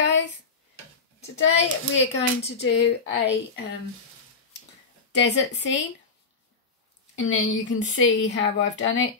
guys, today we are going to do a um, desert scene and then you can see how I've done it.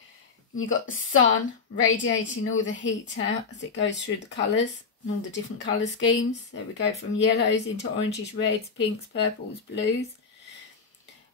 You've got the sun radiating all the heat out as it goes through the colours and all the different colour schemes. So we go from yellows into oranges, reds, pinks, purples, blues.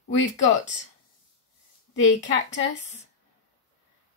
We've got the cactus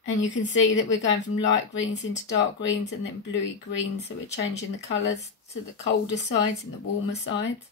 and you can see that we're going from light greens into dark greens and then bluey greens so we're changing the colours to the colder sides and the warmer sides.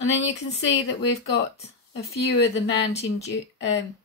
And then you can see that we've got a few of the mountain um,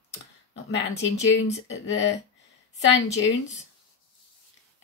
not mountain dunes uh, the sand dunes.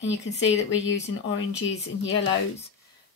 And you can see that we're using oranges and yellows.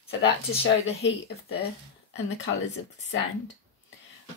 So that to show the heat of the and the colours of the sand.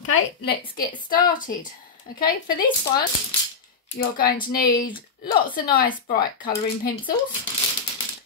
Okay let's get started. Okay for this one you're going to need lots of nice bright colouring pencils.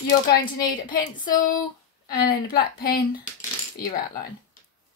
You're going to need a pencil and a black pen for your outline.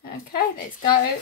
Okay, let's go.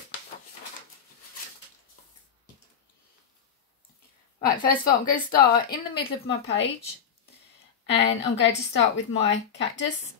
Right, first of all, I'm going to start in the middle of my page and I'm going to start with my cactus.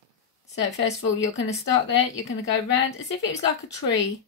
So first of all, you're going to start there. You're going to go round as if it was like a tree.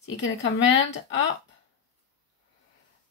So you're going to come round, up,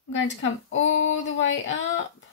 I'm going to come all the way up,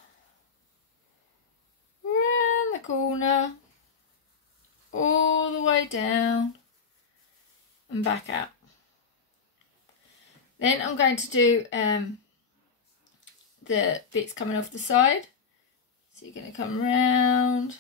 round the corner, all the way down. And back out. Then I'm going to do um, the bits coming off the side. So you're going to come round,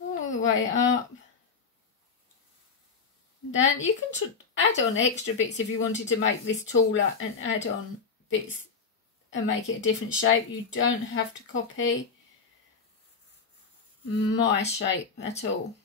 all the way up, then you can add on extra bits if you wanted to make this taller and add on bits and make it a different shape. You don't have to copy my shape at all.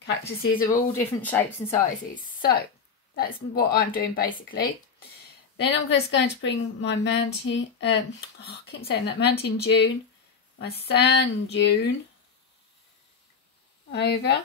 Cactuses are all different shapes and sizes. So that's what I'm doing basically. Then I'm just going to bring my mountain, um, oh, I keep saying that, mountain dune, my sand dune over.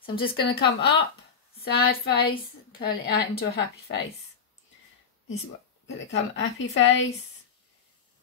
So I'm just going to come up, sad face, curl it out into a happy face. This is what going to come happy face,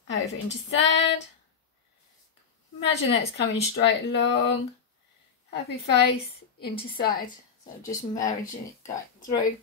over into sad. Imagine that's coming straight along, happy face into sad. So just managing it going through.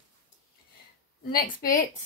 Next bit,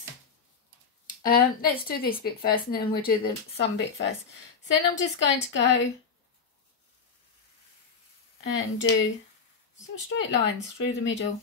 um, let's do this bit first and then we'll do the sun bit first. So then I'm just going to go and do some straight lines through the middle.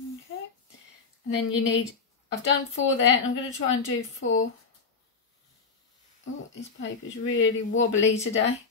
Okay, and then you need, I've done four there and I'm going to try and do four. Oh, this paper's really wobbly today.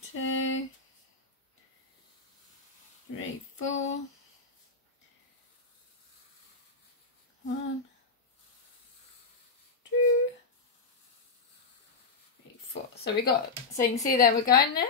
Two, three, four. One, two, four. So we got, so you can see there we're going there.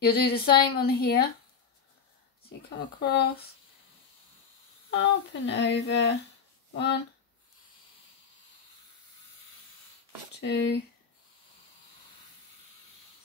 You'll do the same on here. So you come across, up and over. One, two.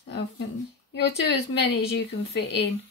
So you'll do as many as you can fit in.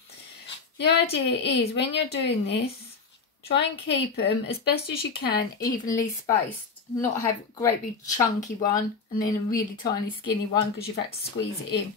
The idea is when you're doing this, try and keep them as best as you can evenly spaced not have a great big chunky one and then a really tiny skinny one because you've had to squeeze it in.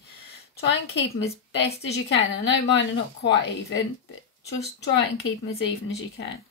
Try and keep them as best as you can. I know mine are not quite even, but just try and keep them as even as you can.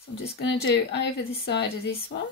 So I'm just going to do over the side of this one.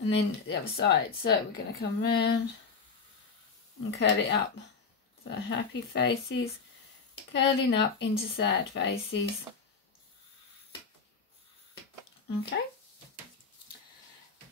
And then the other side. So we're going to come round and curl it up. So happy faces curling up into sad faces. Okay.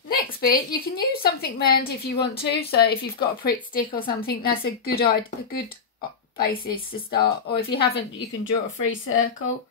Next bit, you can use something round if you want to. So if you've got a Pritt stick or something, that's a good idea, a good uh, basis to start. Or if you haven't, you can draw a free circle.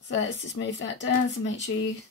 So let's just move that down so make sure you're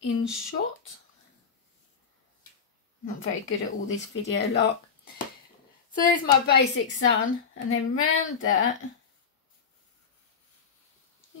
in shot. Not very good at all this video lock. So there's my basic sun and then round that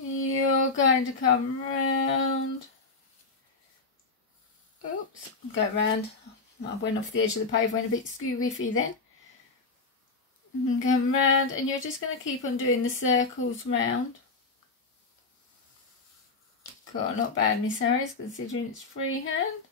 you're going to come round. Oops, go round. I went off the edge of the pave, went a bit skew-whiffy then. And come round and you're just going to keep on doing the circles round. Cool, not bad Miss Harris considering it's freehand.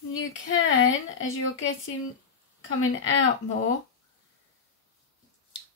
You can, as you're getting, coming out more,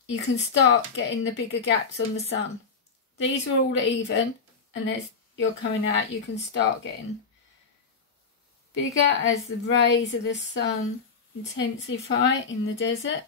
you can start getting the bigger gaps on the sun. These are all even and as you're coming out you can start getting bigger as the rays of the sun intensify in the desert.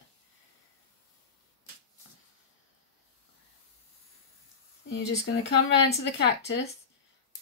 You're just going to come round to the cactus,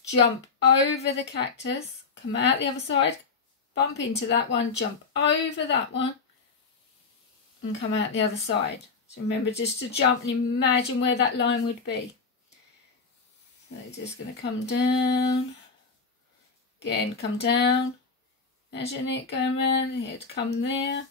jump over the cactus, come out the other side, bump into that one, jump over that one, and come out the other side. So remember just to jump and imagine where that line would be. So just going to come down, again come down, Imagine it going around, it come there,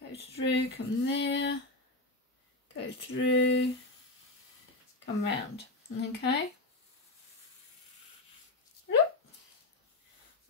go through, come there, go through, come round. Okay?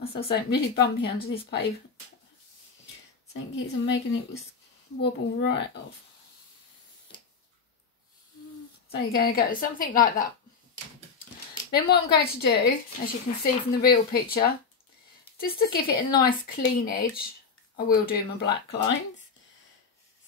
Saw something really bumpy under this pavement. I think it's making it wobble right off. So you're going to go something like that. Then what I'm going to do, as you can see from the real picture, just to give it a nice clean edge, I will do my black lines.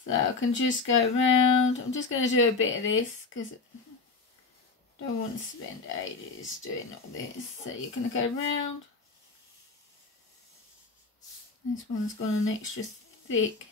So I can just go around. I'm just going to do a bit of this because I don't want to spend ages doing all this. So you're going to go around. This one's got an extra thick,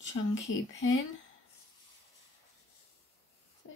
chunky pen.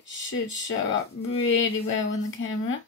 It should show up really well on the camera.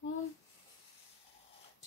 One,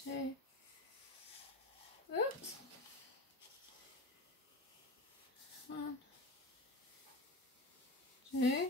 two, oops. One, two.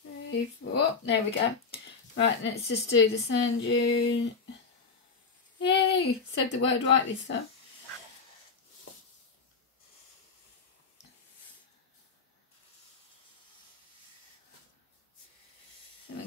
Three, four. There we go. Right, let's just do the sand dune. Yay! Said the word right this time.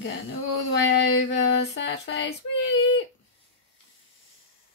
Going all the way over, sad face, wee,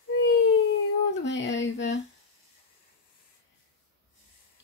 wee, all the way over.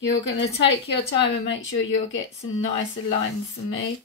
You're going to take your time and make sure you'll get some nicer lines than me.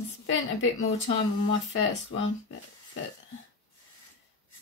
I spent a bit more time on my first one, but for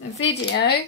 the video,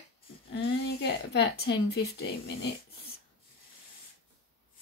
only get about 10-15 minutes.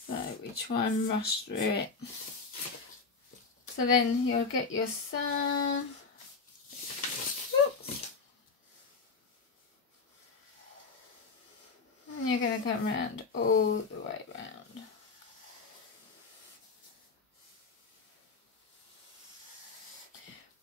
So we try and rush through it. So then you'll get your sun. And you're going to come around all the way around.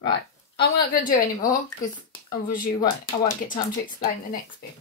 Right, I'm not going to do any more because obviously won't, I won't get time to explain the next bit.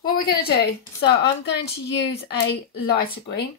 What we're going to do, so I'm going to use a lighter green.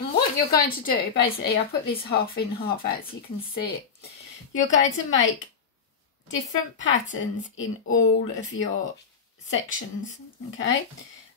And what you're going to do, basically, I put this half in, half out so you can see it. You're going to make different patterns in all of your sections, okay?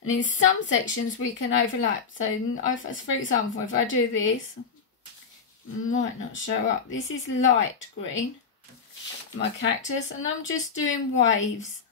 And in some sections we can overlap. So, for example, if I do this, might not show up. This is light green, my cactus, and I'm just doing waves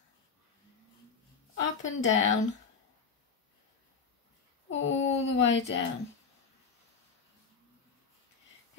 up and down, all the way down.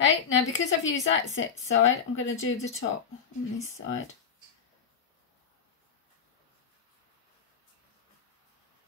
Okay, now because I've used that set side, I'm going to do the top on this side.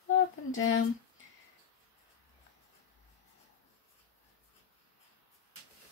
Up and down.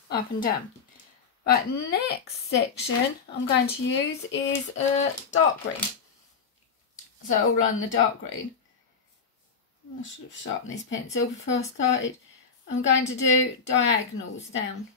Up and down. Right, next section I'm going to use is a dark green. So all on the dark green. I should have sharpened this pencil before I started. I'm going to do diagonals down.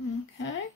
Okay.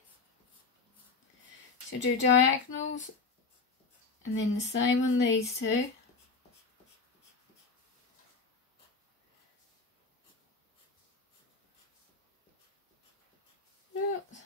So do diagonals and then the same on these two. It's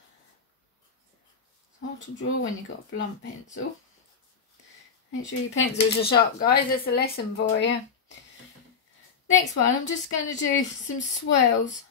hard to draw when you've got a blunt pencil. Make sure your pencils are sharp, guys. That's a lesson for you. Next one, I'm just going to do some swirls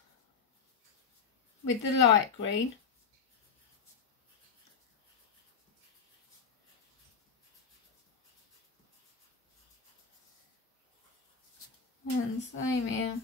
with the light green. And same here.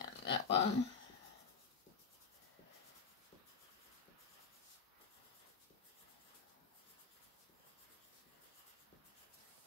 And that one.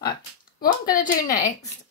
Right, what I'm going to do next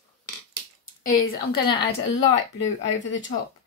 is I'm going to add a light blue over the top.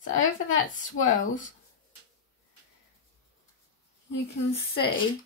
So over that swirls, you can see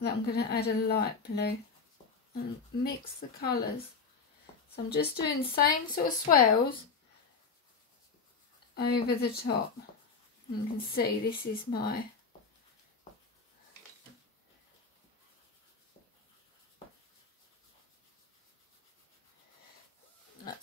that I'm going to add a light blue and mix the colours. So I'm just doing the same sort of swirls over the top. You can see this is my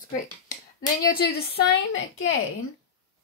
Great. And then you'll do the same again,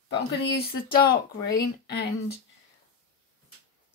but I'm going to use the dark green and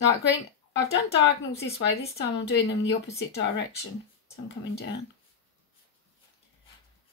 light green. I've done diagonals this way. This time I'm doing them in the opposite direction. So I'm coming down.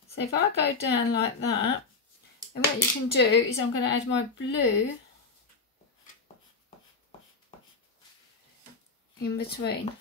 So if I go down like that, then what you can do is I'm going to add my blue in between.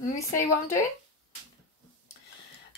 Let me see what I'm doing.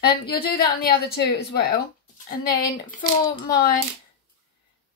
Um, you'll do that on the other two as well. And then for my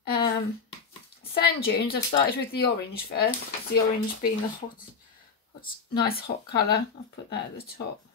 um, sand dunes, I've started with the orange first. The orange being the hot, hot nice hot colour. I'll put that at the top.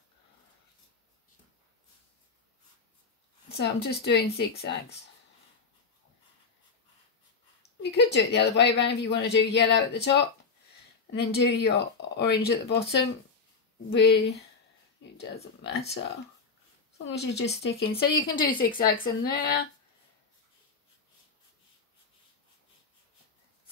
So I'm just doing zigzags. You could do it the other way around if you want to do yellow at the top and then do your orange at the bottom. Really, it doesn't matter. As long as you're just sticking. So you can do zigzags in there.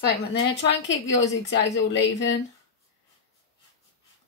One there. Try and keep your zigzags all even.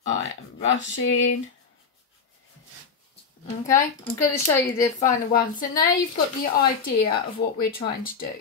I am rushing. Okay, I'm going to show you the final one. So now you've got the idea of what we're trying to do.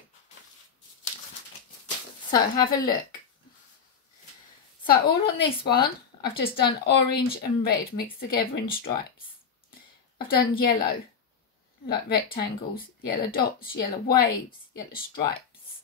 So have a look. So all on this one, I've just done orange and red mixed together in stripes. I've done yellow, like rectangles, yellow dots, yellow waves, yellow stripes.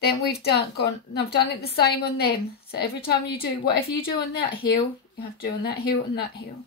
Then we've done gone, I've done it the same on them. So every time you do, whatever you do on that hill, you have to do on that hill and that hill.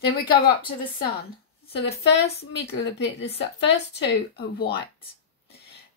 Then we go up to the sun. So the first middle of the bit, the first two are white.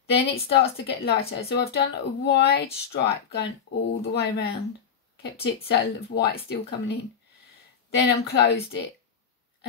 Then it starts to get lighter. So I've done a wide stripe going all the way around. Kept it so the white still coming in. Then I'm closed it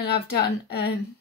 and I've done um,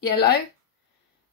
yellow,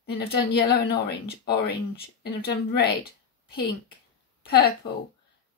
then I've done yellow and orange, orange, then I've done red, pink, purple,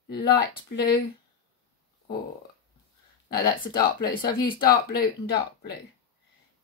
light blue, or no, that's a dark blue. So I've used dark blue and dark blue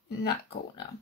in that corner.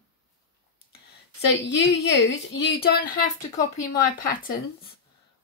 So you use, you don't have to copy my patterns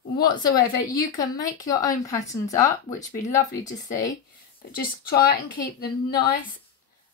whatsoever. You can make your own patterns up, which would be lovely to see. But just try and keep them nice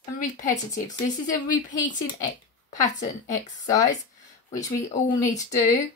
and repetitive. So this is a repeating e pattern exercise, which we all need to do.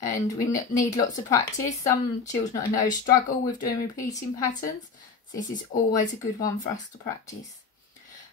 And we need lots of practice. Some children I know struggle with doing repeating patterns. So this is always a good one for us to practice.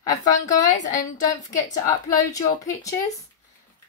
Have fun guys and don't forget to upload your pictures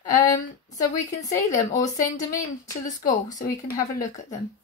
um, so we can see them or send them in to the school so we can have a look at them.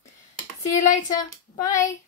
See you later. Bye.